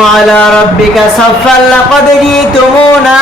على ربك صفا لقد جئتمونا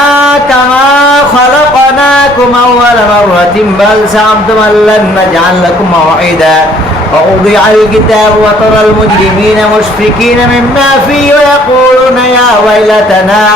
كما خلقناكم أول مرة. بل زعمتم أن لن نجعل لكم موعدا. ووضع الكتاب وترى المجرمين مشفقين مما فيه ويقولون يا ويلتنا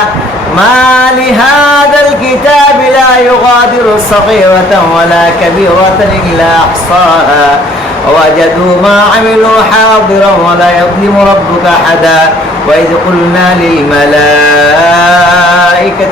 ما لهذا الكتاب لا يغادر صغيرة ولا كبيرة إلا أحصاها. ووجدوا ما عملوا حاضرا ولا يظلم ربك أحدا. وإذ قلنا للملائكة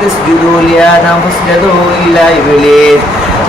اسجدوا لآدم فاسجدوا إلا إبليس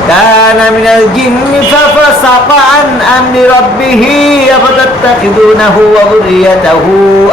كان من الجن ففسق عن أمر ربه أفتتخذونه وذريته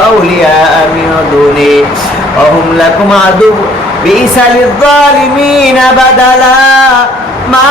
أولياء من دونه وهم لكم عدو بئس للظالمين بدلا ما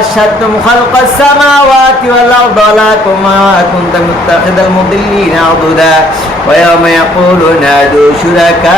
أشهدتم خلق السماوات والأرض لكم ما كنت متخذ المضلين عضدا ويوم يقول نادوا شركائي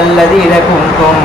الذين كنتم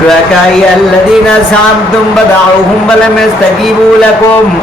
شركائي الذين زعمتم بدعوهم فلم يستجيبوا لكم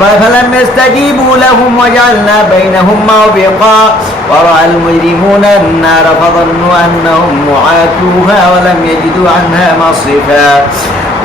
فلم يستجيبوا لهم وجعلنا بينهم موبقا ورأى المجرمون النار فظنوا أنهم معاتوها ولم يجدوا عنها مصرفا.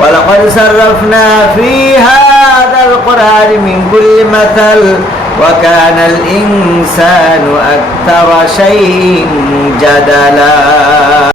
ولقد صرفنا في هذا القرآن من كل مثل وكان الإنسان أكثر شيء جدلا.